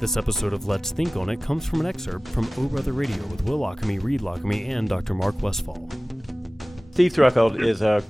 This episode of Let's Think on It comes from an excerpt from O Brother Radio with Will Lockamy, Reed Lockamy, and Dr. Mark Westfall. Steve Threlkeld is a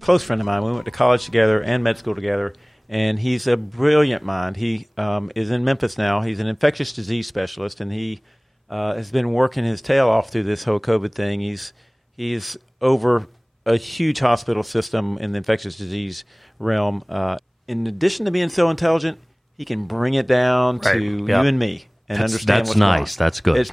close friend of mine. We went to college together and med school together, and he's a brilliant mind. He um, is in Memphis now. He's an infectious disease specialist, and he uh, has been working his tail off through this whole COVID thing. He's he's over a huge hospital system in the infectious disease realm. Uh, in addition to being so intelligent, he can bring it down Right. to Yep. you and me and That's- understand that's what's going nice. on. That's good. It's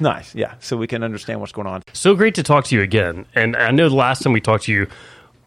nice, yeah. So we can understand what's going on. So great to talk to you again. And I know the last time we talked to you,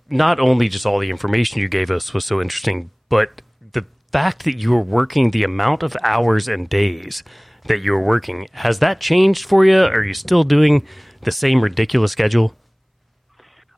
not only just all the information you gave us was so interesting, but the fact that you were working the amount of hours and days that you were working, has that changed for you? Are you still doing the same ridiculous schedule?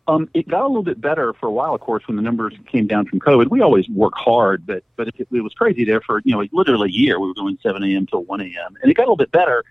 Um, it got a little bit better for a while, of course, when the numbers came down from COVID. We always work hard, but but it, it was crazy there for you know literally a year. We were going 7 a.m. till 1 a.m. and it got a little bit better.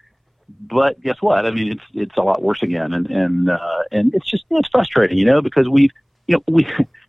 But guess what? I mean, it's it's a lot worse again, and and uh, and it's just it's frustrating, you know, because we've you know we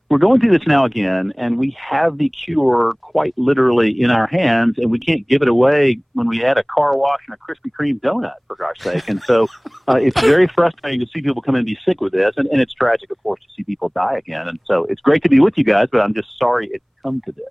we're going through this now again, and we have the cure quite literally in our hands, and we can't give it away when we had a car wash and a Krispy Kreme donut, for God's sake. And so uh, it's very frustrating to see people come in and be sick with this, and, and it's tragic, of course, to see people die again. And so it's great to be with you guys, but I'm just sorry it's come to this.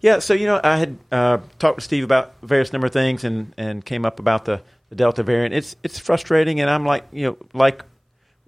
Yeah, so you know, I had uh, talked with Steve about various number of things, and, and came up about the, the Delta variant. It's it's frustrating, and I'm like, you know, like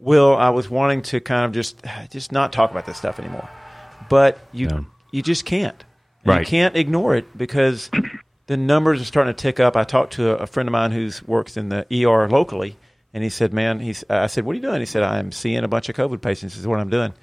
Will, I was wanting to kind of just just not talk about this stuff anymore, but you Yeah. you just can't. You can't ignore it because the numbers are starting to tick up. I talked to a, friend of mine who's works in the ER locally, and he said, "Man, he's." I said, "What are you doing?" He said, "I'm seeing a bunch of COVID patients. This is what I'm doing."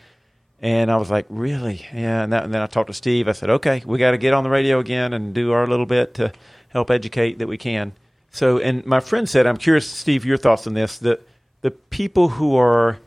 And I was like, really? Yeah. And, that, and then I talked to Steve. I said, okay, we got to get on the radio again and do our little bit to help educate that we can. So, and my friend said, I'm curious, Steve, your thoughts on this. The, the people who are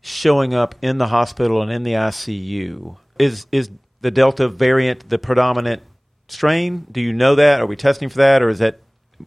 showing up in the hospital and in the ICU, is, is the Delta variant the predominant strain? Do you know that? Are we testing for that? Or is that,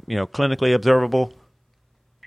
you know, clinically observable?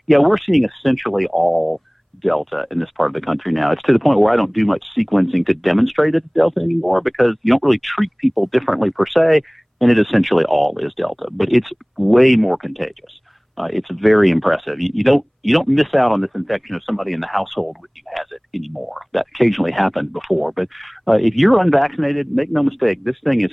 Yeah, we're seeing essentially all Delta in this part of the country now. It's to the point where I don't do much sequencing to demonstrate it's Delta anymore because you don't really treat people differently per se, and it essentially all is Delta. But it's way more contagious. Uh, it's very impressive. You, you don't you don't miss out on this infection if somebody in the household with you has it anymore. That occasionally happened before, but uh, if you're unvaccinated, make no mistake, this thing is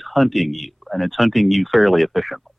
hunting you, and it's hunting you fairly efficiently.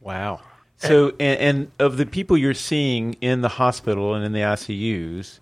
Wow. So, and, and of the people you're seeing in the hospital and in the ICUs,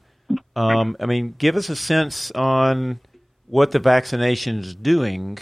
um, I mean, give us a sense on what the vaccination's doing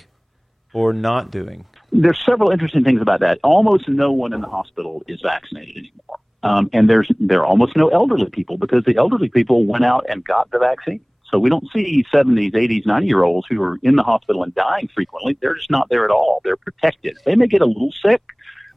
or not doing. There's several interesting things about that. Almost no one in the hospital is vaccinated anymore, um, and there's there are almost no elderly people because the elderly people went out and got the vaccine. So we don't see 70s, 80s, 90 year olds who are in the hospital and dying frequently. They're just not there at all. They're protected. They may get a little sick,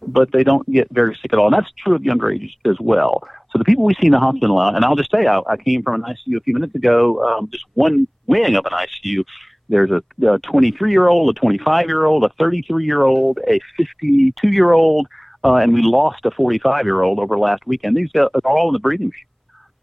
but they don't get very sick at all. And that's true of younger ages as well. So the people we see in the hospital and I'll just say, I, I came from an ICU a few minutes ago, um, just one wing of an ICU. There's a 23 year old, a 25 year old, a 33 year old, a 52 year old, uh, and we lost a 45 year old over last weekend. These are all in the breathing machine.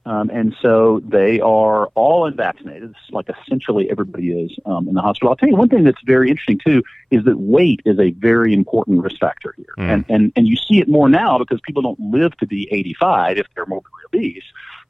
Um, and so they are all unvaccinated, It's like essentially everybody is um, in the hospital. I'll tell you one thing that's very interesting too is that weight is a very important risk factor here, and and and you see it more now because people don't live to be 85 if they're morbidly obese.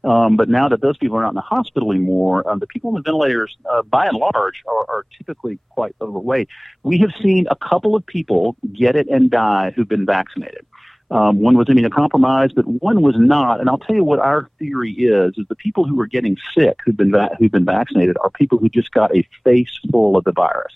Um, but now that those people are not in the hospital anymore, um, the people on the ventilators, uh, by and large, are, are typically quite overweight. We have seen a couple of people get it and die who've been vaccinated. Um, one was immunocompromised, but one was not. And I'll tell you what our theory is: is the people who are getting sick who've been va- who've been vaccinated are people who just got a face full of the virus.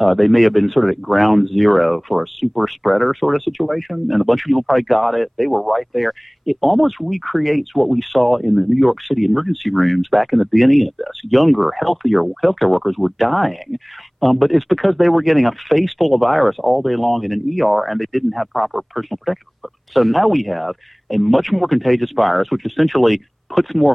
Uh, they may have been sort of at ground zero for a super spreader sort of situation, and a bunch of people probably got it. They were right there. It almost recreates what we saw in the New York City emergency rooms back in the beginning of this. Younger, healthier healthcare workers were dying, um, but it's because they were getting a face full of virus all day long in an ER, and they didn't have proper personal protective equipment. So now we have a much more contagious virus, which essentially puts more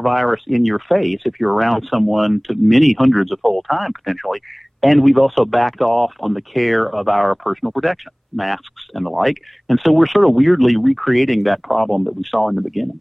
virus in your face if you're around someone to many hundreds of fold time potentially. And we've also backed off on the care of our personal protection, masks and the like. And so we're sort of weirdly recreating that problem that we saw in the beginning.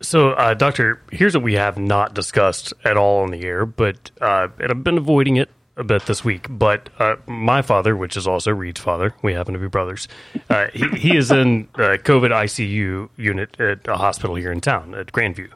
So, uh, Doctor, here's what we have not discussed at all on the air, but uh, and I've been avoiding it a bit this week, but uh, my father, which is also Reed's father, we happen to be brothers, uh, he, he is in a COVID ICU unit at a hospital here in town at Grandview,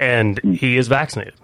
and he is vaccinated.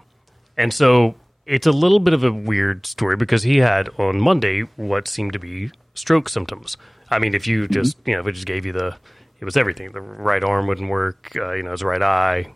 And so it's a little bit of a weird story because he had on Monday what seemed to be stroke symptoms. I mean, if you just, you know, if it just gave you the, it was everything. The right arm wouldn't work, uh, you know, his right eye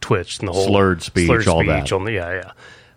twitched and the whole Slurred speech, slurred all speech that. on the, yeah,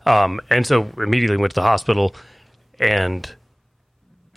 yeah. Um, and so immediately went to the hospital and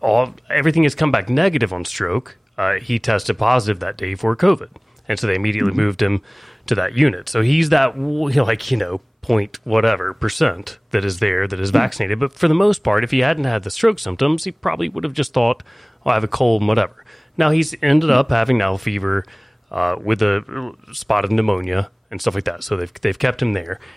all everything has come back negative on stroke. Uh, he tested positive that day for COVID, and so they immediately moved him to that unit. So he's that like you know point whatever percent that is there that is vaccinated. But for the most part, if he hadn't had the stroke symptoms, he probably would have just thought, "Oh, I have a cold and whatever." Now he's ended up having now fever uh, with a spot of pneumonia and stuff like that. So they've they've kept him there.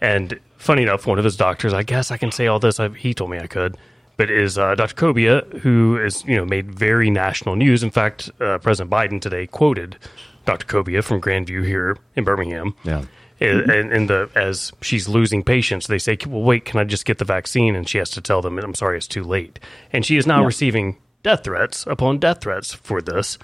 And funny enough, one of his doctors, I guess I can say all this. I, he told me I could, but is uh, Dr. Cobia, who is you know made very national news. In fact, uh, President Biden today quoted Dr. Cobia from Grandview here in Birmingham. Yeah. And, and in the as she's losing patients, they say, "Well, wait, can I just get the vaccine?" And she has to tell them, "I'm sorry, it's too late." And she is now receiving death threats upon death threats for this,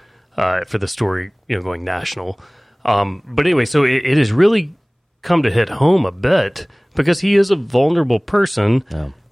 uh, for the story, you know, going national. Um, but anyway, so it, it has really come to hit home a bit because he is a vulnerable person,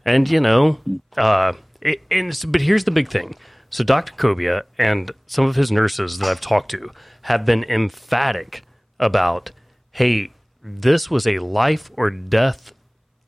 and you know, uh, it, and but here's the big thing. So Dr. Cobia and some of his nurses that I've talked to have been emphatic about, hey, this was a life or death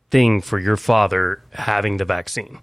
thing for your father having the vaccine.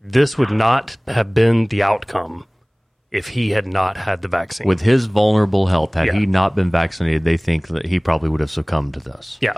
This would not have been the outcome if he had not had the vaccine. With his vulnerable health, had Yeah. he not been vaccinated, they think that he probably would have succumbed to this. yeah,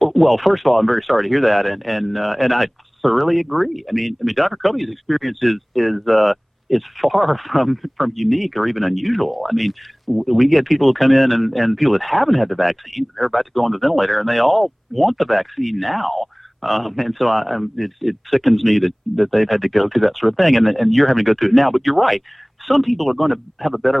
Well, first of all, I'm very sorry to hear that, and and uh, and I thoroughly agree. I mean, I mean, Dr. Kobe's experience is is uh, is far from from unique or even unusual. I mean, w- we get people who come in and and people that haven't had the vaccine, they're about to go on the ventilator, and they all want the vaccine now. Um, and so I, I'm, it, it sickens me that, that they've had to go through that sort of thing, and, and you're having to go through it now. But you're right. Some people are going to have a better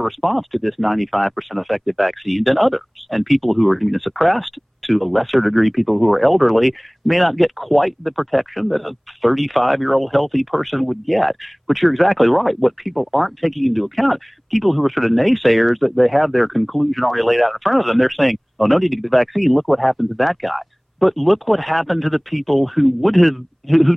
response to this 95% effective vaccine than others. And people who are immunosuppressed, to a lesser degree, people who are elderly, may not get quite the protection that a 35 year old healthy person would get. But you're exactly right. What people aren't taking into account, people who are sort of naysayers, that they have their conclusion already laid out in front of them, they're saying, oh, no need to get the vaccine. Look what happened to that guy. But look what happened to the people who would have, who, who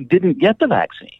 didn't get the vaccine.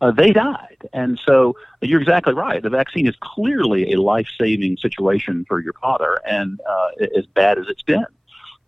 Uh, they died. And so you're exactly right. The vaccine is clearly a life saving situation for your father, and uh, as bad as it's been.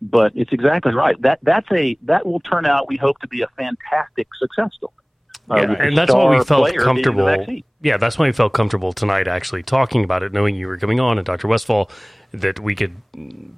But it's exactly right. That that's a that will turn out. We hope to be a fantastic success story. Uh, yeah, and that's why we felt player being the comfortable. Yeah, that's why we felt comfortable tonight actually talking about it, knowing you were coming on and Dr. Westfall, that we could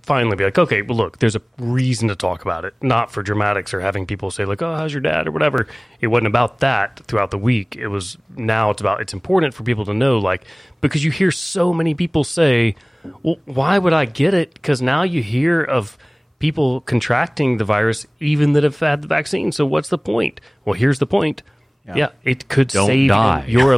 finally be like, okay, well, look, there's a reason to talk about it, not for dramatics or having people say like, oh, how's your dad or whatever. It wasn't about that throughout the week. It was now it's about it's important for people to know like because you hear so many people say, well, why would I get it? Because now you hear of people contracting the virus even that have had the vaccine. So what's the point? Well, here's the point. Yeah, it could Don't save die. your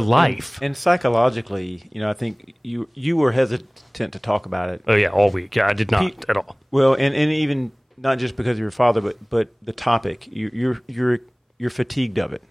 life. And psychologically, you know, I think you you were hesitant to talk about it. Oh yeah, all week. Yeah, I did not Pete- at all. Well, and, and even not just because of your father, but but the topic. You, you're you're you're fatigued of it.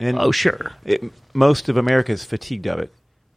And Oh sure. it, most of America is fatigued of it,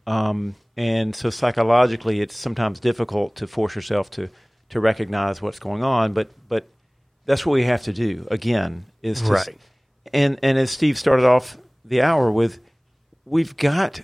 um, and so psychologically, it's sometimes difficult to force yourself to to recognize what's going on. But but that's what we have to do. Again, is to, Right. And and as Steve started off the hour with, we've got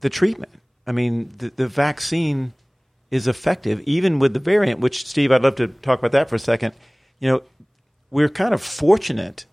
the treatment. I mean, the, the vaccine is effective, even with the variant. Which Steve, I'd love to talk about that for a second. You know, we're kind of fortunate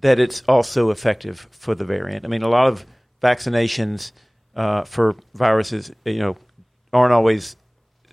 that it's also effective for the variant. I mean, a lot of vaccinations uh, for viruses, you know, aren't always.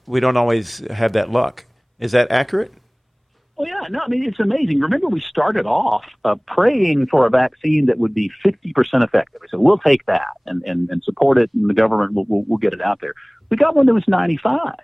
We don't always have that luck. Is that accurate? Well, yeah, no, I mean, it's amazing. Remember, we started off uh, praying for a vaccine that would be 50% effective. We said, we'll take that and, and, and support it, and the government will, will, will get it out there. We got one that was 95.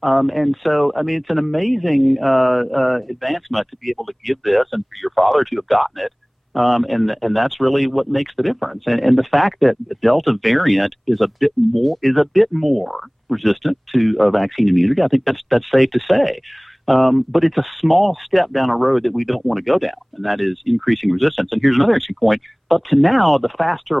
Um, and so, I mean, it's an amazing uh, uh, advancement to be able to give this and for your father to have gotten it. Um, and and that's really what makes the difference. And, and the fact that the Delta variant is a bit more is a bit more resistant to uh, vaccine immunity, I think that's that's safe to say. Um, but it's a small step down a road that we don't want to go down, and that is increasing resistance. And here's another interesting point. Up to now, the faster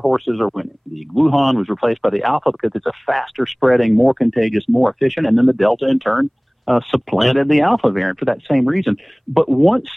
horses are winning. The Wuhan was replaced by the Alpha because it's a faster spreading, more contagious, more efficient, and then the Delta in turn uh, supplanted the Alpha variant for that same reason. But once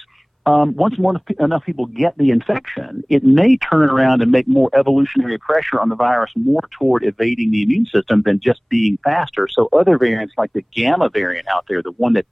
um, once more enough people get the infection, it may turn around and make more evolutionary pressure on the virus more toward evading the immune system than just being faster. So other variants like the Gamma variant out there, the one that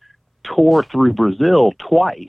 tore through Brazil twice,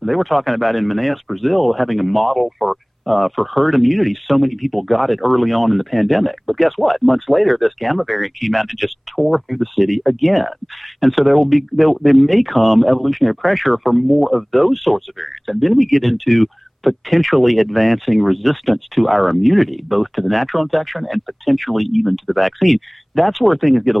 they were talking about in Manaus, Brazil, having a model for uh, for herd immunity. So many people got it early on in the pandemic. But guess what? Months later, this gamma variant came out and just tore through the city again. And so there will be there, there may come evolutionary pressure for more of those sorts of variants. And then we get into potentially advancing resistance to our immunity, both to the natural infection and potentially even to the vaccine. That's where things get a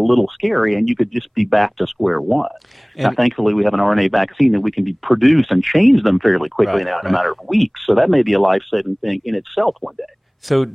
little scary, and you could just be back to square one. And now, thankfully, we have an RNA vaccine that we can be produce and change them fairly quickly right, now in right. a matter of weeks. So that may be a life saving thing in itself one day. So,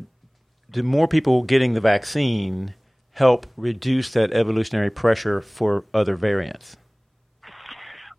do more people getting the vaccine help reduce that evolutionary pressure for other variants?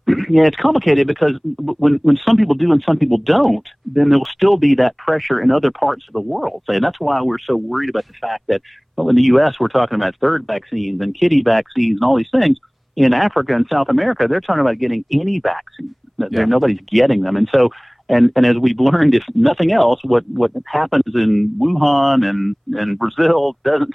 yeah, it's complicated because when when some people do and some people don't, then there will still be that pressure in other parts of the world. and that's why we're so worried about the fact that well, in the U.S. we're talking about third vaccines and kitty vaccines and all these things. In Africa and South America, they're talking about getting any vaccine. Yeah. Nobody's getting them, and so and and as we've learned, if nothing else, what what happens in Wuhan and and Brazil doesn't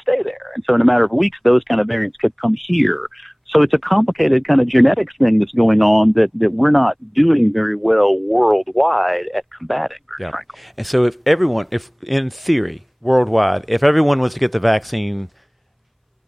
stay there. And so in a matter of weeks, those kind of variants could come here. So it's a complicated kind of genetics thing that's going on that, that we're not doing very well worldwide at combating, yeah. frankly. And so if everyone, if in theory, worldwide, if everyone was to get the vaccine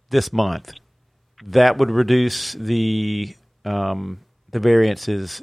this month, that would reduce the um, the variances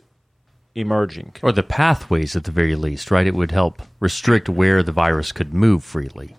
emerging. Or the pathways at the very least, right? It would help restrict where the virus could move freely.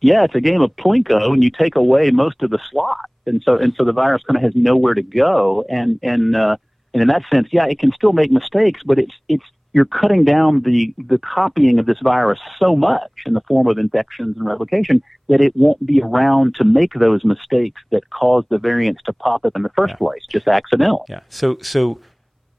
Yeah, it's a game of plinko, and you take away most of the slot and so and so the virus kind of has nowhere to go, and and uh, and in that sense, yeah, it can still make mistakes, but it's it's you're cutting down the the copying of this virus so much in the form of infections and replication that it won't be around to make those mistakes that cause the variants to pop up in the first yeah. place, just accidental. Yeah. So so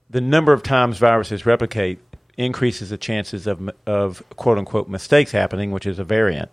the number of times viruses replicate increases the chances of of quote unquote mistakes happening, which is a variant.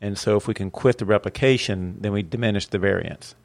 And so if we can quit the replication, then we diminish the variants.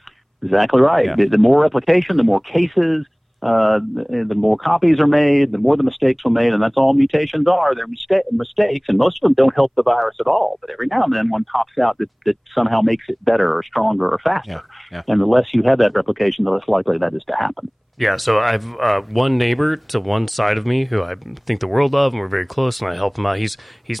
Exactly right. Yeah. The, the, more replication, the more cases, uh, the, the, more copies are made, the more the mistakes are made, and that's all mutations are. They're mista- mistakes, and most of them don't help the virus at all. But every now and then one pops out that, that somehow makes it better or stronger or faster. Yeah. Yeah. And the less you have that replication, the less likely that is to happen. Yeah, so I've uh, one neighbor to one side of me who I think the world of, and we're very close, and I help him out. He's he's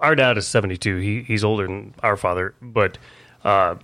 our dad is seventy two. He he's older than our father, but uh,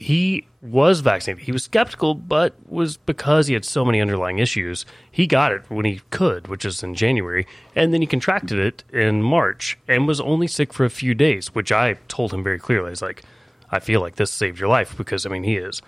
he was vaccinated. He was skeptical, but was because he had so many underlying issues. He got it when he could, which is in January, and then he contracted it in March and was only sick for a few days. Which I told him very clearly. I was like, I feel like this saved your life because I mean he is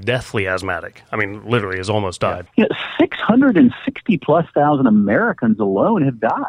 deathly asthmatic. I mean, literally has almost died. Yeah, hundred and sixty plus thousand Americans alone have died.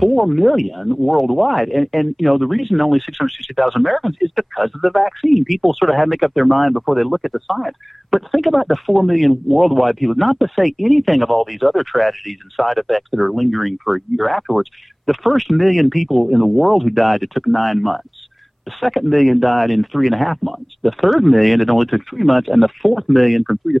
Four million worldwide, and and you know the reason only six hundred sixty thousand Americans is because of the vaccine. People sort of have to make up their mind before they look at the science. But think about the four million worldwide people. Not to say anything of all these other tragedies and side effects that are lingering for a year afterwards. The first million people in the world who died, it took nine months. The second million died in three and a half months. The third million, it only took three months, and the fourth million from three to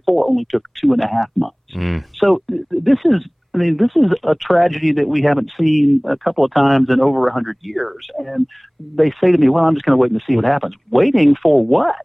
four only took two and a half months. Mm. So this is I mean, this is a tragedy that we haven't seen a couple of times in over a hundred years. And they say to me, "Well, I'm just going to wait and see what happens." Waiting for what?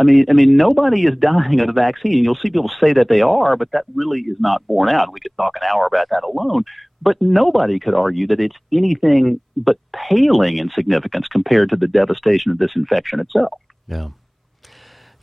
I mean, I mean, nobody is dying of the vaccine. You'll see people say that they are, but that really is not borne out. We could talk an hour about that alone. But nobody could argue that it's anything but paling in significance compared to the devastation of this infection itself. Yeah.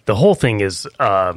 The whole thing is uh,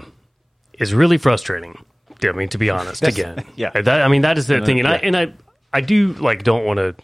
is really frustrating I mean, to be honest, That's, again, yeah. That, I mean, that is the thing, and. I and I I do like don't want to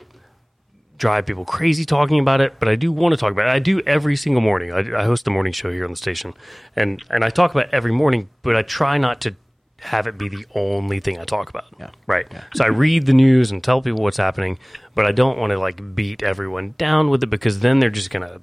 drive people crazy talking about it, but I do want to talk about it. I do every single morning. I, I host the morning show here on the station, and and I talk about every morning, but I try not to have it be the only thing I talk about. Yeah. Right. So I read the news and tell people what's happening, but I don't want to like beat everyone down with it because then they're just gonna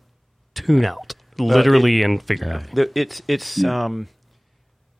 tune out literally it, and figure out. It's it's um,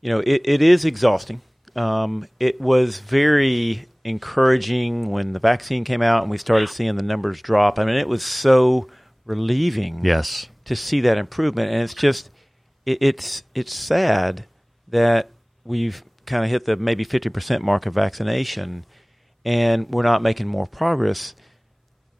you know, it, it is exhausting Um, it was very encouraging when the vaccine came out and we started seeing the numbers drop. I mean, it was so relieving Yes. to see that improvement. And it's just, it, it's it's sad that we've kind of hit the maybe fifty percent mark of vaccination, and we're not making more progress.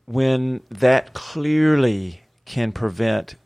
When that clearly can prevent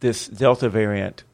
this Delta variant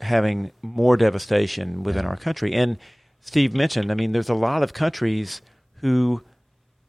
having more devastation within our country. And Steve mentioned, I mean, there's a lot of countries who,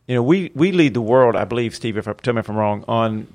you know, we, we lead the world, I believe, Steve, if I tell me if I'm wrong, on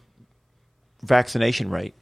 vaccination rate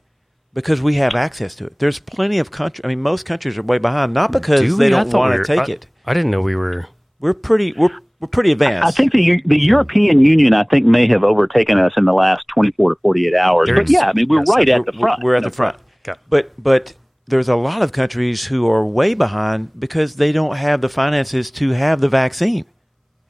because we have access to it. There's plenty of countries. I mean, most countries are way behind, not because Do they we? I don't thought want we to were- take I- it. I didn't know we were. We're pretty we're we're pretty advanced. I think the the European Union, I think, may have overtaken us in the last 24 to 48 hours. There But is- yeah, I mean, we're yes, right we're, at the front. We're at No the front. Okay. But but there's a lot of countries who are way behind because they don't have the finances to have the vaccine.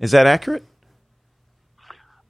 Is that accurate?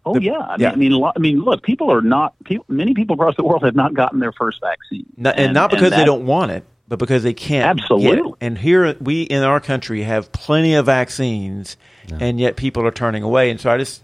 Oh The- yeah, I mean, yeah. I mean, a lot, I mean, look, people are not. People, many people across the world have not gotten their first vaccine, No- and, not because they that- don't want it, but because they can't. get it. Absolutely. And here we in our country have plenty of vaccines, and yet people are turning away. And so I just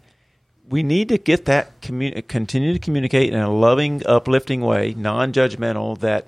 we need to get that commu- continue to communicate in a loving, uplifting way, non-judgmental. That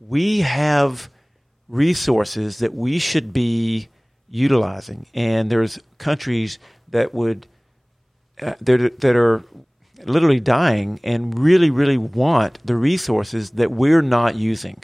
we have resources that we should be utilizing, and there's countries that would uh, that that are literally dying and really, really want the resources that we're not using.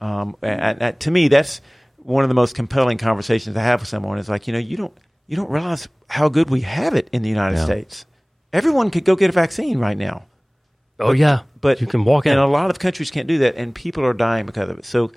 Um, and, and to me, that's one of the most compelling conversations I have with someone. Is like, you know, you don't you don't realize how good we have it in the United Yeah. States. Everyone could go get a vaccine right now, Oh yeah, but you can walk in. and a lot of countries can't do that, and people are dying because of it. So,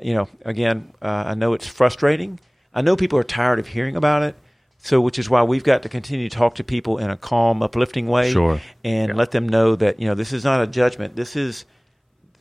you know, again, uh, I know it's frustrating. I know people are tired of hearing about it. So, which is why we've got to continue to talk to people in a calm, uplifting way, Sure. and let them know that you know this is not a judgment. This is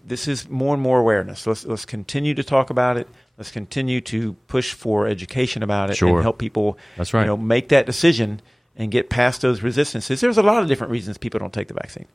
this is more and more awareness. Let's let's continue to talk about it. Let's continue to push for education about it Sure. and help people. That's right. You know, make that decision and get past those resistances. There's a lot of different reasons people don't take the vaccine.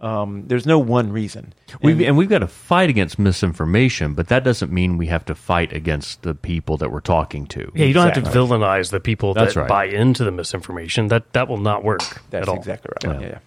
Um, there's no one reason. We've, And- and we've got to fight against misinformation, but that doesn't mean we have to fight against the people that we're talking to. yeah, you don't have to villainize the people That's that right. buy into the misinformation. That that will not work That's at all. exactly right. Yeah. Yeah.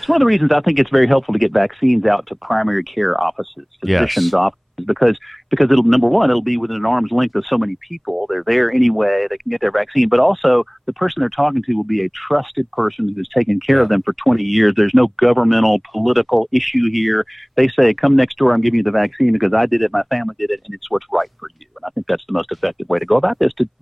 It's one of the reasons I think it's very helpful to get vaccines out to primary care offices, Yes. physicians' offices, because because it'll number one, it'll be within an arm's length of so many people. They're there anyway; they can get their vaccine. But also, the person they're talking to will be a trusted person who's taken care of them for 20 years. There's no governmental, political issue here. They say, "Come next door. I'm giving you the vaccine because I did it, my family did it, and it's what's right for you." And I think that's the most effective way to go about this: to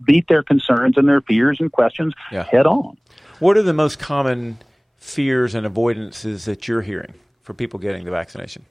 beat their concerns and their fears and questions Yeah. head on. What are the most common fears and avoidances that you're hearing for people getting the vaccination?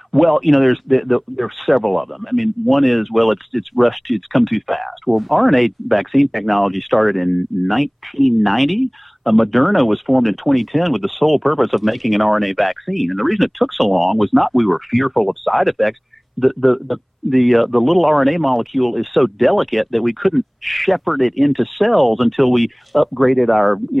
Well, you know, there's the, the, there are several of them. I mean, one is well, it's it's rushed, it's come too fast. Well, RNA vaccine technology started in 1990. Uh, Moderna was formed in 2010 with the sole purpose of making an RNA vaccine, and the reason it took so long was not we were fearful of side effects. The the the the, uh, the little RNA molecule is so delicate that we couldn't shepherd it into cells until we upgraded our you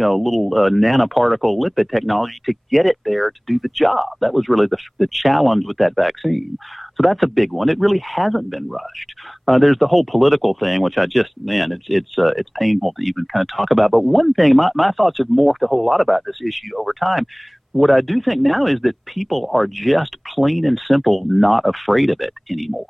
know little uh, nanoparticle lipid technology to get it there to do the job. That was really the the challenge with that vaccine. So that's a big one. It really hasn't been rushed. Uh, there's the whole political thing, which I just man, it's it's uh, it's painful to even kind of talk about. But one thing, my my thoughts have morphed a whole lot about this issue over time. What I do think now is that people are just plain and simple not afraid of it anymore,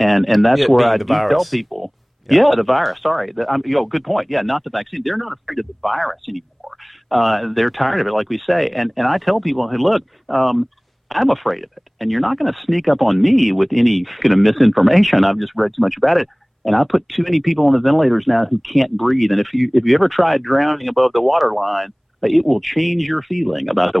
and and that's It where I do tell people. Yeah. Yeah. the virus. Sorry, the, you know, good point. Yeah, not the vaccine. They're not afraid of the virus anymore. Uh, they're tired of it, like we say. And and I tell people, hey, look, um, I'm afraid of it, and you're not going to sneak up on me with any kind of misinformation. I've just read too much about it, and I put too many people on the ventilators now who can't breathe. And if you if you ever tried drowning above the water line, uh, it will change your feeling about the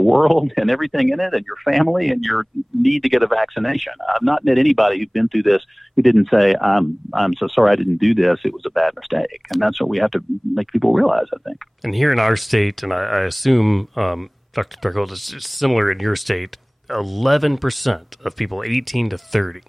world and everything in it, and your family, and your need to get a vaccination. I've not met anybody who's been through this who didn't say, "I'm I'm so sorry I didn't do this. It was a bad mistake." And that's what we have to make people realize. I think. And here in our state, and I, I assume, um, Dr. Darkold, it's it's similar in your state, 11% of people 18 to 30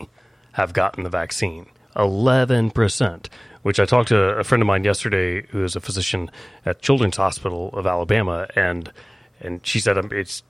have gotten the vaccine. 11%, which I talked to a friend of mine yesterday who is a physician at Children's Hospital of Alabama, and and she said um, it's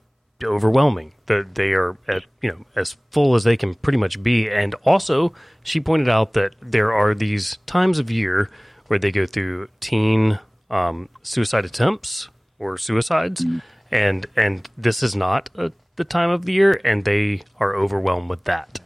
overwhelming. That they are at you know as full as they can pretty much be. And also, she pointed out that there are these times of year where they go through teen um, suicide attempts or suicides, and and this is not a, the time of the year, and they are overwhelmed with that.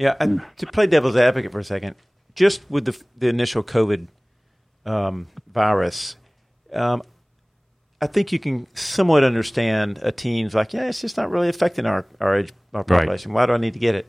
Yeah, and to play devil's advocate for a second, just with the the initial COVID um, virus, um, I think you can somewhat understand a teen's like, yeah, it's just not really affecting our our age our population. Why do I need to get it?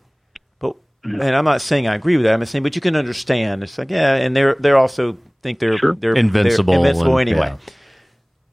But and I'm not saying I agree with that. I'm saying, but you can understand. It's like, yeah, and they're they're also think they're Sure. they're Invincible they're invincible and- anyway. yeah.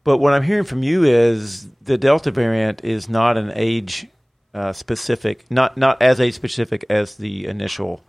But what I'm hearing from you is the Delta variant is not an age uh, specific, not not as age specific as the initial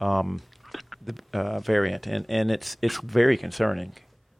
um, the, uh, variant, and, and it's it's very concerning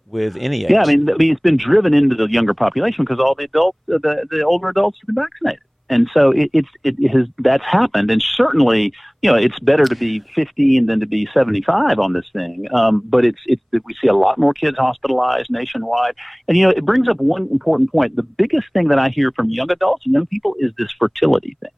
with any age. Yeah, I mean, I mean, it's been driven into the younger population because all the adults, uh, the the older adults, have been vaccinated, and so it, it's it has that's happened. And certainly, you know, it's better to be 15 than to be 75 on this thing. Um, but it's it's we see a lot more kids hospitalized nationwide, and you know, it brings up one important point. The biggest thing that I hear from young adults and young people is this fertility thing.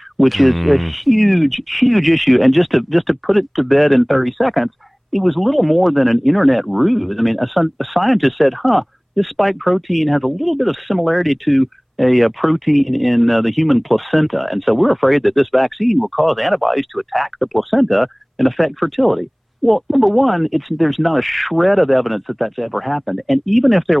Which is a huge, huge issue, and just to just to put it to bed in thirty seconds, it was little more than an internet ruse. I mean, a, a scientist said, "Huh, this spike protein has a little bit of similarity to a, uh protein in uh, the human placenta, and so we're afraid that this vaccine will cause antibodies to attack the placenta and affect fertility." Well, number one, it's there's not a shred of evidence that that's ever happened, and even if there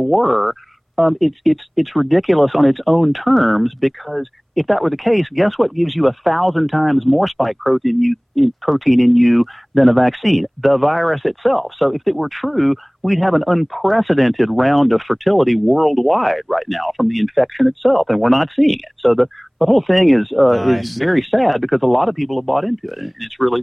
were, um, it's it's it's ridiculous on its own terms because if that were the case, guess what gives you a thousand times more spike protein you in, protein in you than a vaccine? The virus itself. So if it were true, we'd have an unprecedented round of fertility worldwide right now from the infection itself, and we're not seeing it. So the the whole thing is uh, Nice. is very sad because a lot of people have bought into it, and it's really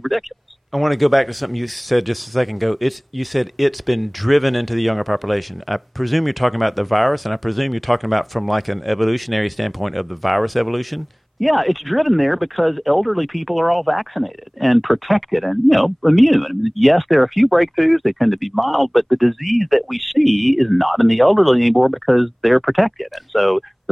ridiculous. I want to go back to something you said just a second ago. It's you said it's been driven into the younger population. I presume you're talking about the virus, and I presume you're talking about from like an evolutionary standpoint of the virus evolution. Yeah, it's driven there because elderly people are all vaccinated and protected and, you know, immune. I mean, yes, there are a few breakthroughs. They tend to be mild, but the disease that we see is not in the elderly anymore because they're protected. And so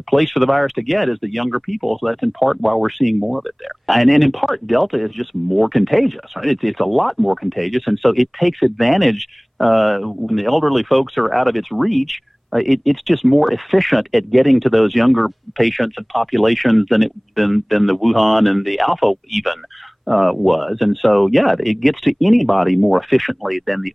the place for the virus to get is the younger people. So that's in part why we're seeing more of it there. And, and in part, Delta is just more contagious, right? It's, it's a lot more contagious. And so it takes advantage uh, when the elderly folks are out of its reach uh, it, it's just more efficient at getting to those younger patients and populations than it than than the Wuhan and the Alpha even uh, was. And so, yeah, it gets to anybody more efficiently than the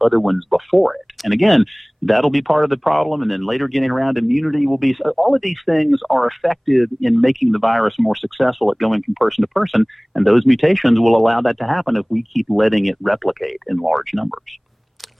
other ones before it. And again, that'll be part of the problem. And then later, getting around immunity will be. All of these things are effective in making the virus more successful at going from person to person. And those mutations will allow that to happen if we keep letting it replicate in large numbers.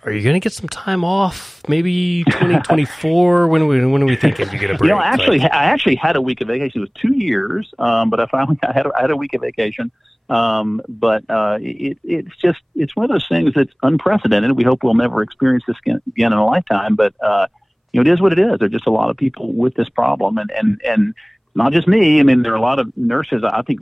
Are you going to get some time off? Maybe 2024? when, we, when are we thinking you get a break? You know, actually, I actually had a week of vacation. It was two years, um, but I finally I had a, I had a week of vacation. Um, but uh, it, it's just it's one of those things that's unprecedented. We hope we'll never experience this again, in a lifetime. But uh, you know, it is what it is. There are just a lot of people with this problem, and and and not just me. I mean, there are a lot of nurses. I think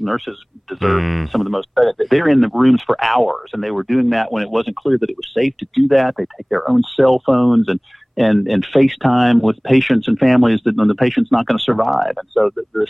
nurses deserve Mm. some of the most credit. They're in the rooms for hours, and they were doing that when it wasn't clear that it was safe to do that. They take their own cell phones and and and FaceTime with patients and families that the patient's not going to survive. And so the, the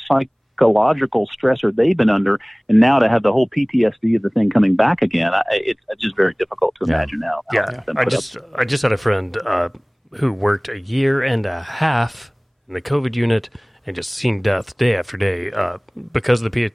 psychological stressor they've been under, and now to have the whole PTSD of the thing coming back again, I, it's just very difficult to Yeah. imagine now. how yeah, I put up just I just had a friend uh, who worked a year and a half in the COVID unit and just seen death day after day uh, because of the P-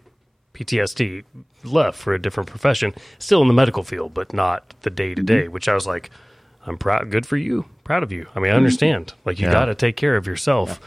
PTSD. Left for a different profession, still in the medical field, but not the day to Mm-hmm. day. Which I was like, I'm proud. Good for you. Proud of you. I mean, I understand. Like you Yeah. got to take care of yourself,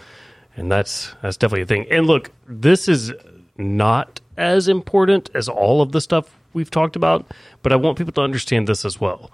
and that's that's definitely a thing. And look, this is not as important as all of the stuff we've talked about, but I want people to understand this as well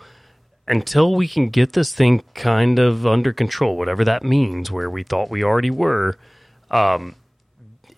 until we can get this thing kind of under control, whatever that means, where we thought we already were, um,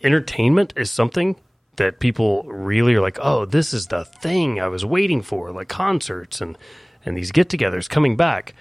entertainment is something that people really are like, oh, this is the thing I was waiting for, like concerts and, and these get togethers coming back.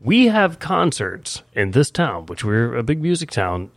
We have concerts in this town, which we're a big music town,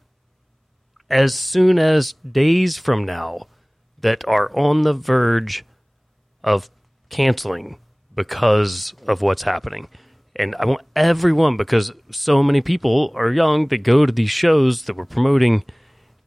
as soon as days from now that are on the verge of canceling because of what's happening. And I want everyone, because so many people are young that go to these shows that we're promoting,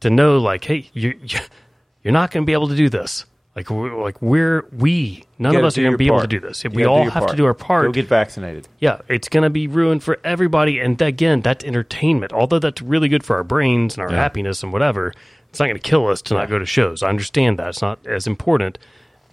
to know like, hey, you you're not going to be able to do this. Like we're, like we're we none of us are going to be able to do this. If we all have to do our part. Go get vaccinated. Yeah, it's going to be ruined for everybody. And again, that's entertainment. Although that's really good for our brains and our Yeah. happiness and whatever, it's not going to kill us to not go to shows. I understand that. It's not as important.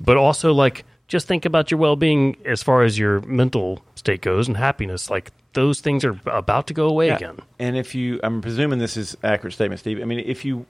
But also, like, just think about your well being as far as your mental state goes and happiness. Like, those things are about to go away Yeah. again. And if you, I'm presuming this is accurate statement, Steve. I mean, if you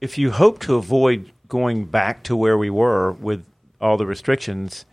if you hope to avoid going back to where we were with all the restrictions,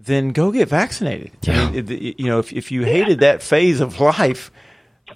then go get vaccinated. I mean, it- you know, if if you hated that phase of life,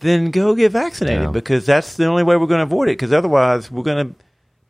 then go get vaccinated Yeah. because that's the only way we're going to avoid it. Because otherwise, we're going to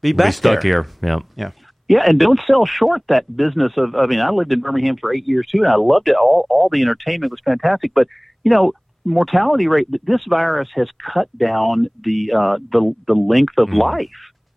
be back Be stuck there. here. Yeah. Yeah. Yeah, and don't sell short that business of. I mean, I lived in Birmingham for eight years too, and I loved it. All all the entertainment was fantastic, but you know, mortality rate. This virus has cut down the uh, the the length of life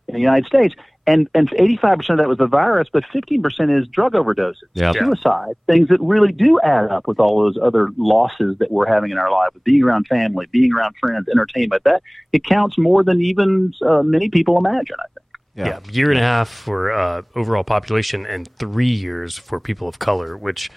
in the United States, and and eighty five percent of that was the virus, but fifteen percent is drug overdoses, Yeah. suicide, things that really do add up with all those other losses that we're having in our life, with being around family, being around friends, entertainment. That it counts more than even uh, many people imagine. I think. Yeah, year and a half for uh, overall population and three years for people of color, which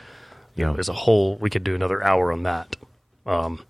you know Yeah. is a whole. We could do another hour on that. Um,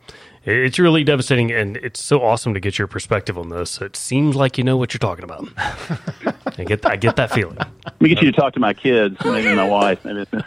it's really devastating, and it's so awesome to get your perspective on this. It seems like you know what you're talking about. I get, I get that feeling. Let me get you to talk to my kids, maybe my wife. Maybe.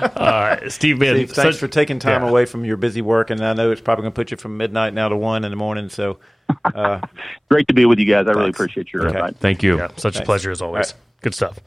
Uh, Steve, man, Steve, thanks such- for taking time yeah. away from your busy work, and I know it's probably going to put you from midnight now to one in the morning. So, uh, Great to be with you guys. I really appreciate your Okay. invite. Thank you. Yeah, such a pleasure as always. All right. Good stuff.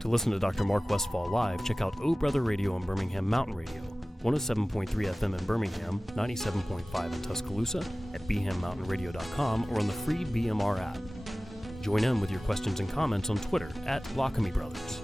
To listen to Dr. Mark Westfall live, check out O Brother Radio on Birmingham Mountain Radio, 107.3 FM in Birmingham, 97.5 in Tuscaloosa, at bhammountainradio.com, or on the free BMR app. Join in with your questions and comments on Twitter at Lockamy Brothers.